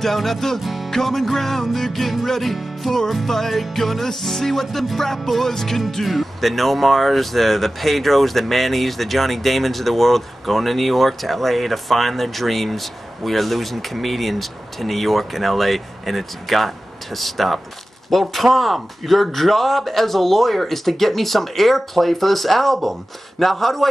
Down at the common ground, they're getting ready for a fight. Gonna see what them frat boys can do. The Nomars, the, the Pedros, the Mannys, the Johnny Damons of the world going to New York, to LA to find their dreams. We are losing comedians to New York and LA, and it's got to stop. Well, Tom, your job as a lawyer is to get me some airplay for this album. Now, how do I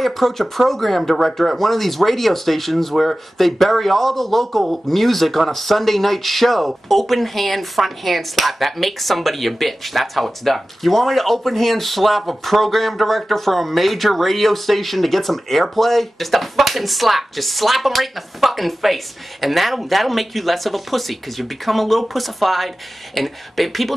approach a program director at one of these radio stations where they bury all the local music on a Sunday night show? Open hand, front hand slap. That makes somebody a bitch. That's how it's done. You want me to open hand slap a program director for a major radio station to get some airplay? Just a fucking slap. Just slap them right in the fucking face. And that'll that'll make you less of a pussy because you become a little pussified and people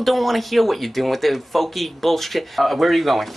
don't want to hear what you're doing with the folky bullshit. Uh, where are you going?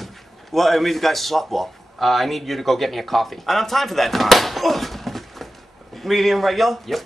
Well, I mean, the guy's softball. Uh, I need you to go get me a coffee. I don't have time for that time. Medium regular? Yep.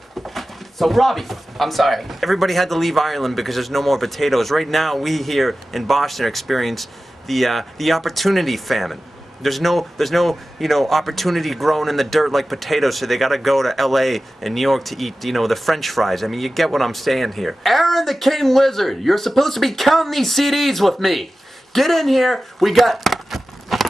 So, Robby, I'm sorry. Everybody had to leave Ireland because there's no more potatoes. Right now, we here in Boston experience the uh, the opportunity famine. There's no there's no you know opportunity grown in the dirt like potatoes, so they got to go to L.A. and New York to eat you know the French fries. I mean, you get what I'm saying here. Aaron the King Wizard, you're supposed to be counting these CDs with me. Get in here. We got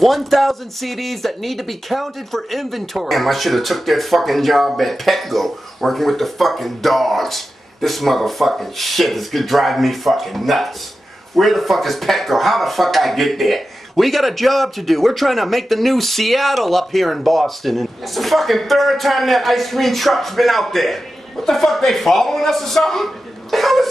1,000 CDs that need to be counted for inventory. Damn, I should have took that fucking job at Petco, working with the fucking dogs. This motherfucking shit is gonna drive me fucking nuts. Where the fuck is Petco? How the fuck I get there? We got a job to do. We're trying to make the new Seattle up here in Boston. And It's the fucking third time that ice cream truck's been out there. What the fuck, they following us or something? The hell is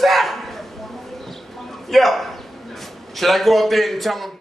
that? Yo, should I go out there and tell them?